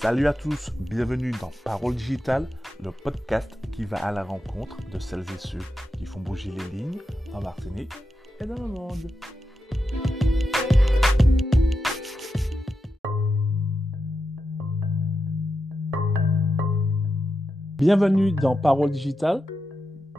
Salut à tous, bienvenue dans Parole Digitale, le podcast qui va à la rencontre de celles et ceux qui font bouger les lignes en Martinique et dans le monde. Bienvenue dans Parole Digitale.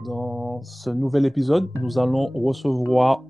Dans ce nouvel épisode, nous allons recevoir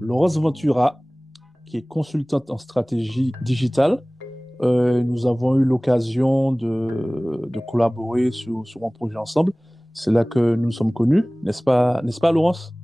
Laurence Ventura, qui est consultante en stratégie digitale. Euh, nous avons eu l'occasion de, de, collaborer sur, sur, un projet ensemble. C'est là que nous sommes connus, n'est-ce pas, n'est-ce pas, Laurence?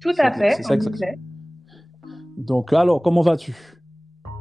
Tout à fait. C'est ça Donc, alors, comment vas-tu?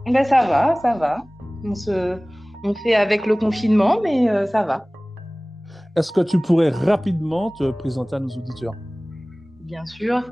Ben, Ça va, ça va. On, se, on fait avec le confinement, mais euh, ça va. Est-ce que tu pourrais rapidement te présenter à nos auditeurs? Bien sûr.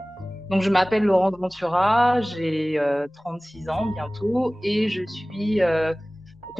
Donc, je m'appelle Laurence Ventura, j'ai euh, 36 ans bientôt et je suis euh,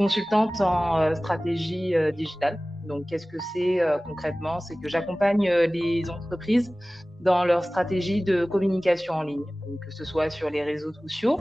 consultante en euh, stratégie euh, digitale. Donc, qu'est-ce que c'est euh, concrètement? C'est que j'accompagne les entreprises dans leur stratégie de communication en ligne, donc, que ce soit sur les réseaux sociaux,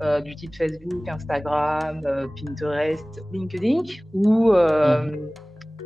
euh, du type Facebook, Instagram, euh, Pinterest, LinkedIn, ou euh, mmh.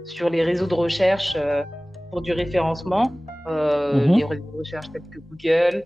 sur les réseaux de recherche pour du référencement, mmh les réseaux de recherche tels que Google,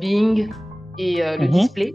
Bing et le mmh display,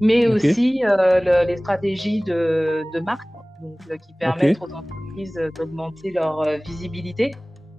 mais okay. aussi le, les stratégies de, de marque donc, qui permettent okay. aux entreprises d'augmenter leur visibilité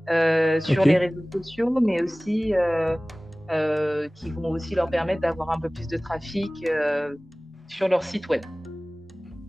sur okay. les réseaux sociaux, mais aussi euh, qui vont aussi leur permettre d'avoir un peu plus de trafic euh, sur leur site web.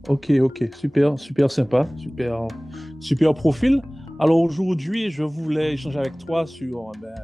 Ok, ok, super, super sympa, super, super profil. Alors aujourd'hui, je voulais échanger avec toi sur, ben,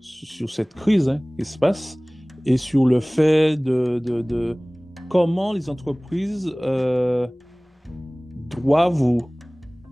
sur cette crise hein, qui se passe et sur le fait de, de, de comment les entreprises euh, doivent ou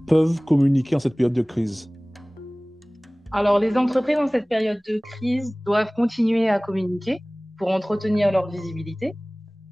peuvent communiquer en cette période de crise. Alors, les entreprises dans cette période de crise doivent continuer à communiquer pour entretenir leur visibilité.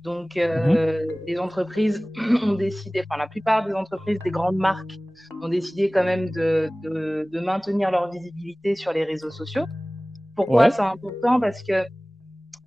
Donc, euh, mmh. les entreprises ont décidé, enfin, la plupart des entreprises, des grandes marques, ont décidé quand même de, de, de maintenir leur visibilité sur les réseaux sociaux. Pourquoi ouais. c'est important? Parce que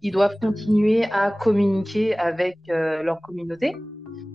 ils doivent continuer à communiquer avec euh, leur communauté.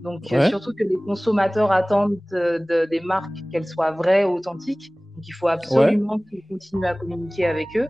Donc, ouais. euh, surtout que les consommateurs attendent de, des marques qu'elles soient vraies, authentiques. Donc, il faut absolument ouais. qu'ils continuent à communiquer avec eux.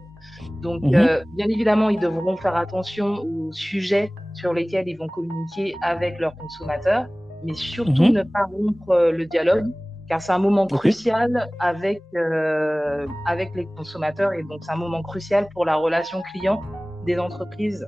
Donc, mmh. euh, bien évidemment, ils devront faire attention aux sujets sur lesquels ils vont communiquer avec leurs consommateurs, mais surtout mmh. ne pas rompre le dialogue, car c'est un moment okay. crucial avec, euh, avec les consommateurs et donc c'est un moment crucial pour la relation client des entreprises.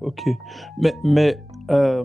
Ok. Mais, mais euh,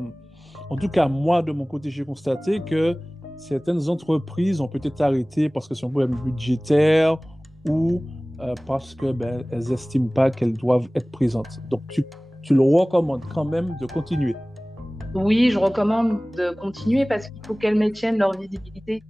en tout cas, moi, de mon côté, j'ai constaté que certaines entreprises ont peut-être arrêté parce que c'est un problème budgétaire ou euh, parce qu'elles ben, n'estiment pas qu'elles doivent être présentes. Donc, tu, tu, le recommandes quand même de continuer Oui, je recommande de continuer parce qu'il faut qu'elles maintiennent leur visibilité.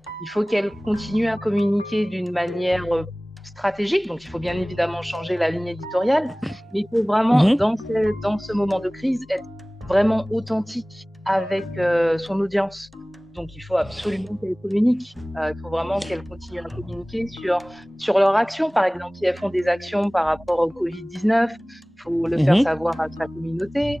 Il faut qu'elles continuent à communiquer d'une manière euh, stratégique. Donc, il faut bien évidemment changer la ligne éditoriale. Mais il faut vraiment, -hmm. dans, ce, dans ce moment de crise, être vraiment authentique avec euh, son audience. Donc, il faut absolument qu'elles communiquent. Euh, il faut vraiment qu'elles continuent à communiquer sur, sur leurs actions. Par exemple, si elles font des actions par rapport au Covid-19, il faut le mmh. faire savoir à sa communauté.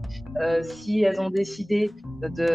Euh, si elles ont décidé de,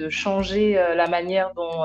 de changer la manière dont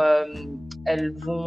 elles, vont,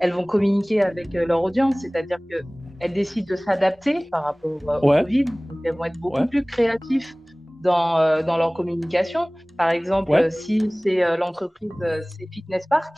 elles vont communiquer avec leur audience, c'est-à-dire qu'elles décident de s'adapter par rapport au ouais. Covid, donc elles vont être beaucoup ouais. plus créatifs dans, euh, dans leur communication. Par exemple, ouais. si c'est euh, l'entreprise, euh, c'est Fitness Park.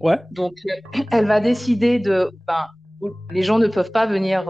Ouais. Donc, elle va décider de. Ben, les gens ne peuvent pas venir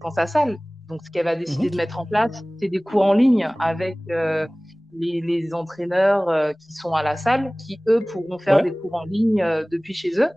dans sa salle. Donc, ce qu'elle va décider mmh. de mettre en place, c'est des cours en ligne avec les, les, entraîneurs qui sont à la salle, qui eux pourront faire ouais. des cours en ligne depuis chez eux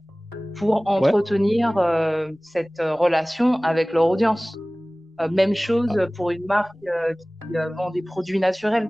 pour entretenir ouais. cette relation avec leur audience. Euh, même chose ah. pour une marque euh, qui euh, vend des produits naturels.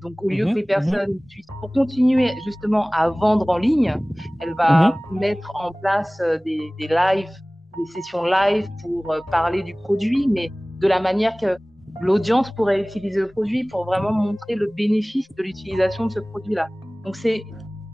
Donc, au lieu mmh, que les personnes mmh. puissent, pour continuer justement à vendre en ligne, elle va mmh. mettre en place des, des, lives, des sessions live pour parler du produit, mais de la manière que l'audience pourrait utiliser le produit pour vraiment montrer le bénéfice de l'utilisation de ce produit-là. Donc, c'est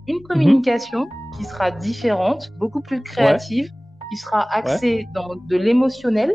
une communication qui sera différente, beaucoup plus créative, ouais. qui sera axée ouais. dans de l'émotionnel,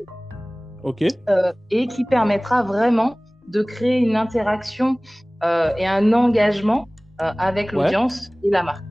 Okay. Euh, et qui permettra vraiment de créer une interaction euh, et un engagement avec l'audience et la marque.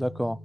D'accord.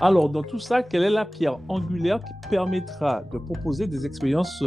Alors, dans tout ça, quelle est la pierre angulaire qui permettra de proposer des expériences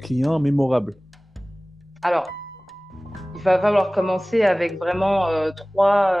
clients mémorables? Alors, va falloir commencer avec vraiment trois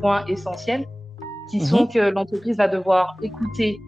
points essentiels qui sont mhm. que l'entreprise va devoir écouter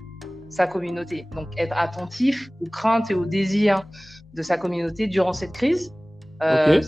sa communauté, donc être attentif aux craintes et aux désirs de sa communauté durant cette crise. Euh,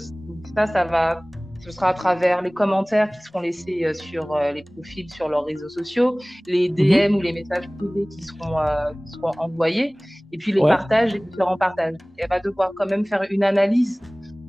ça, ça va, ce sera à travers les commentaires qui seront laissés euh, sur euh, les profils sur leurs réseaux sociaux, les mhm. DM ou les messages privés qui seront, qui seront envoyés, et puis les partages, les différents partages. Elle va devoir quand même faire une analyse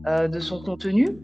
de son contenu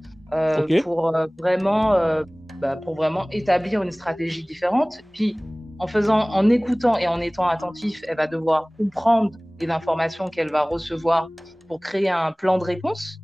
pour vraiment bah, pour vraiment établir une stratégie différente. Puis, en faisant, en écoutant et en étant attentif, elle va devoir comprendre les informations qu'elle va recevoir pour créer un plan de réponse.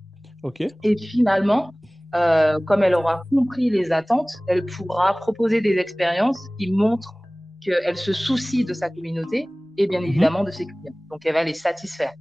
Et finalement, euh, comme elle aura compris les attentes, elle pourra proposer des expériences qui montrent qu'elle se soucie de sa communauté et bien mhm. évidemment de ses clients. Donc, elle va les satisfaire.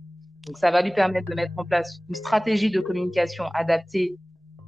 Donc, ça va lui permettre de mettre en place une stratégie de communication adaptée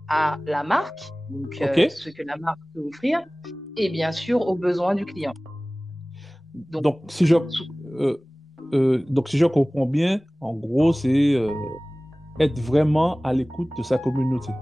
à la marque, donc euh, ce que la marque peut offrir, et bien sûr aux besoins du client. Donc, si, je, euh, euh, donc si je comprends bien, en gros, c'est être vraiment à l'écoute de sa communauté.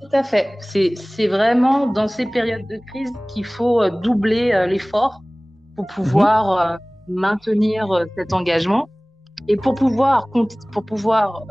Tout à fait. C'est vraiment dans ces périodes de crise qu'il faut doubler l'effort pour pouvoir mhm. maintenir cet engagement et pour pouvoir, pour pouvoir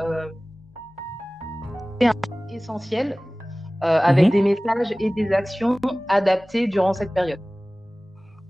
essentiel euh, avec mhm. des messages et des actions adaptées durant cette période.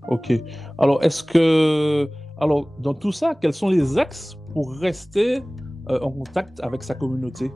Ok. Alors, est-ce que, alors, dans tout ça, quels sont les axes pour rester euh, en contact avec sa communauté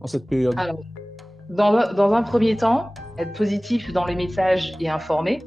en cette période? Alors, dans, dans, un premier temps, être positif dans les messages et informer.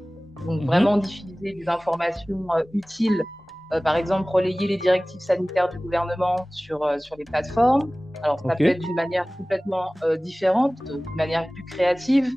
Donc, mhm. vraiment diffuser des informations euh, utiles euh, par exemple, relayer les directives sanitaires du gouvernement sur, euh, sur les plateformes. Alors, ça peut être d'une manière complètement euh, différente, d'une manière plus créative,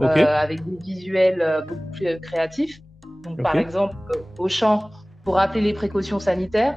avec des visuels beaucoup plus créatifs. Donc, par exemple, au champ, pour rappeler les précautions sanitaires.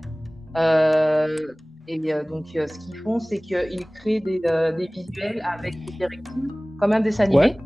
et donc, ce qu'ils font, c'est qu'ils créent des, des, visuels avec des directives, comme un dessin animé,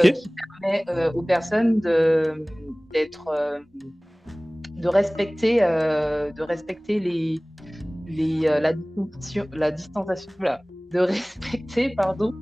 qui permet aux personnes d'être de respecter, euh, de respecter les, les, euh, la, distanciation, la distanciation, de respecter pardon,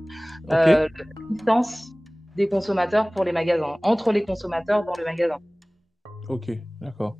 euh, la distance des consommateurs pour les magasins, entre les consommateurs dans le magasin. Ok, d'accord.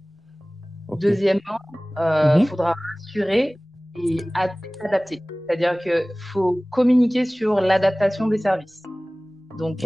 Deuxièmement, il mhm. faudra assurer et adapter. C'est-à-dire qu'il faut communiquer sur l'adaptation des services. Donc,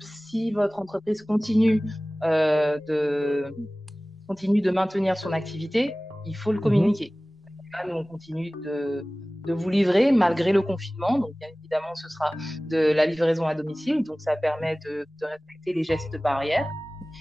si votre entreprise continue de, continue de maintenir son activité, il faut le mhm. communiquer. nous, on continue de, de, vous livrer malgré le confinement. Donc, bien évidemment, ce sera de la livraison à domicile. Donc, ça permet de, de respecter les gestes barrières.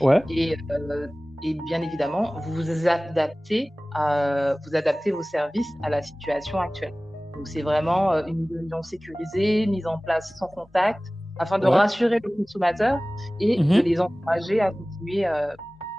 Ouais. Et, euh, et, bien évidemment, vous vous adaptez, à, vous adaptez vos services à la situation actuelle. Donc, c'est vraiment euh, une réunion sécurisée, mise en place sans contact, afin de rassurer le consommateur et de mhm. les encourager à continuer euh,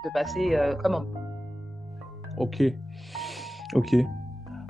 de passer euh, commande. Ok. Ok.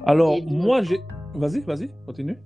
Alors, moi, j'ai. Vas-y, vas-y, continue.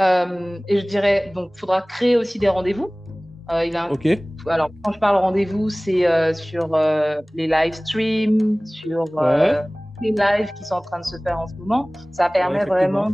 Euh, et je dirais, donc, il faudra créer aussi des rendez-vous. il a Ok. Alors, quand je parle rendez-vous, c'est sur les live streams, sur les lives qui sont en train de se faire en ce moment. Ça permet vraiment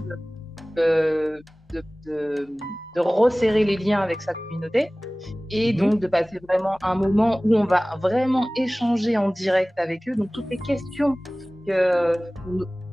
de de, resserrer les liens avec sa communauté et mhm. donc de passer vraiment un moment où on va vraiment échanger en direct avec eux. Donc toutes les questions que,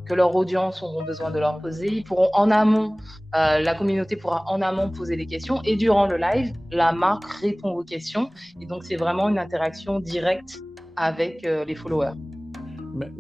que leur audience auront besoin de leur poser, ils pourront en amont, euh, la communauté pourra en amont poser les questions et durant le live, la marque répond aux questions. Et donc c'est vraiment une interaction directe avec euh, les followers.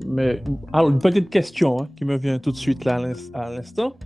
Mais, alors une petite question hein, qui me vient tout de suite là à l'instant.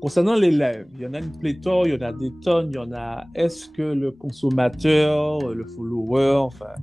Concernant les lives, il y en a une pléthore, il y en a des tonnes, il y en a. Est-ce que le consommateur, le follower, enfin,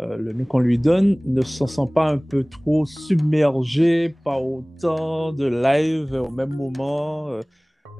euh, le nom qu'on lui donne, ne s'en sent pas un peu trop submergé par autant de lives au même moment euh,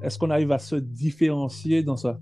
Est-ce qu'on arrive à se différencier dans ça?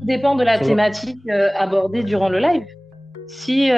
Tout dépend de la thématique euh, abordée durant le live. Si,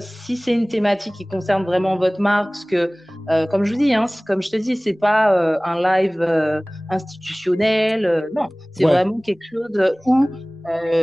si c'est une thématique qui concerne vraiment votre marque, ce que Euh, comme je vous dis, hein, comme je te dis, c'est pas euh, un live euh, institutionnel. non, c'est vraiment quelque chose où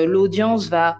l'audience va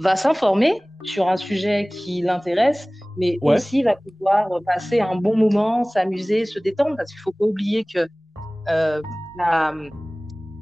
va s'informer sur un sujet qui l'intéresse, mais aussi va pouvoir passer un bon moment, s'amuser, se détendre, parce qu'il faut pas oublier que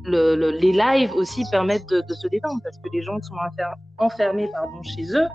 les lives aussi permettent de, se détendre parce que les gens sont enfermés pardon, chez eux.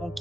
Donc,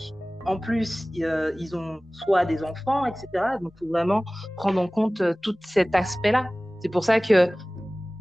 en plus, euh, ils ont soit des enfants, etc. Donc, il faut vraiment prendre en compte euh, tout cet aspect-là. C'est pour ça que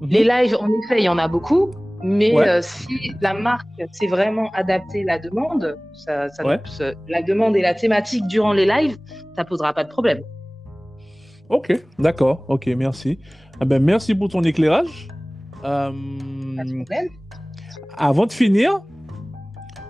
mhm. les lives, en effet, il y en a beaucoup. Mais euh, si la marque s'est vraiment adaptée la demande, ça, la demande et la thématique durant les lives, ça posera pas de problème. Ok, d'accord. Ok, merci. Ah ben, merci pour ton éclairage. avant de finir,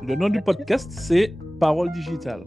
le nom du podcast, c'est parole digitale.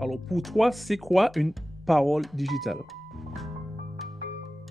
Alors, pour toi, c'est quoi une parole digitale?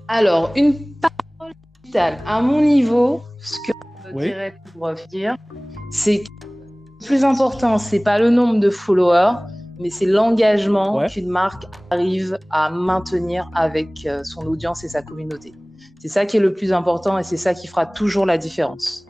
Alors, une parole digitale, à mon niveau, ce que je dirais pour dire, c'est que le plus important, c'est pas le nombre de followers, mais c'est l'engagement qu'une marque arrive à maintenir avec euh, son audience et sa communauté. C'est ça qui est le plus important et c'est ça qui fera toujours la différence.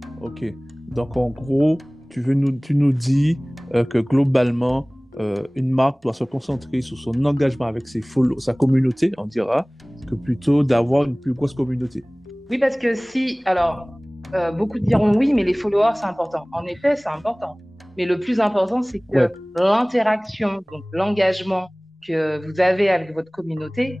Ok. Donc, en gros, tu, veux nous, tu nous dis euh, que globalement, euh, une marque doit se concentrer sur son engagement avec ses sa communauté, on dira, que plutôt d'avoir une plus grosse communauté. Oui, parce que si, alors, euh, beaucoup diront oui, mais les followers, c'est important. En effet, c'est important. Mais le plus important, c'est que l'interaction, donc l'engagement que vous avez avec votre communauté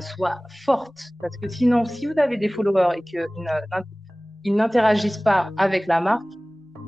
soit forte. Parce que sinon, si vous avez des followers et qu'ils n'interagissent pas avec la marque,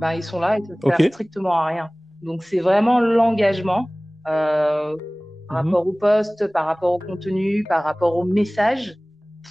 ben, ils sont là et ça ne sert strictement à rien. Donc, c'est vraiment l'engagement euh, par mhm. rapport au poste, par rapport au contenu, par rapport au message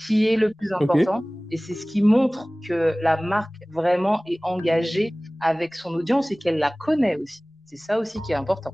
qui est le plus important. Et c'est ce qui montre que la marque vraiment est engagée avec son audience et qu'elle la connaît aussi. C'est ça aussi qui est important.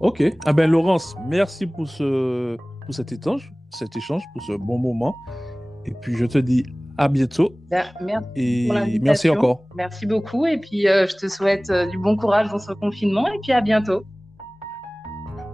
Ok. Ah ben Laurence, merci pour, ce, pour cet échange, cet échange, pour ce bon moment. Et puis je te dis à bientôt. Merci. Et merci encore. Merci beaucoup. Et puis, euh, je te souhaite euh, du bon courage dans ce confinement. Et puis, à bientôt.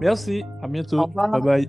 Merci. À bientôt. Bye bye.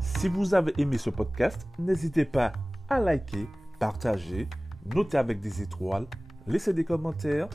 Si vous avez aimé ce podcast, n'hésitez pas à liker, partager, noter avec des étoiles, laisser des commentaires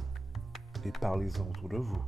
et parlez-en autour de vous.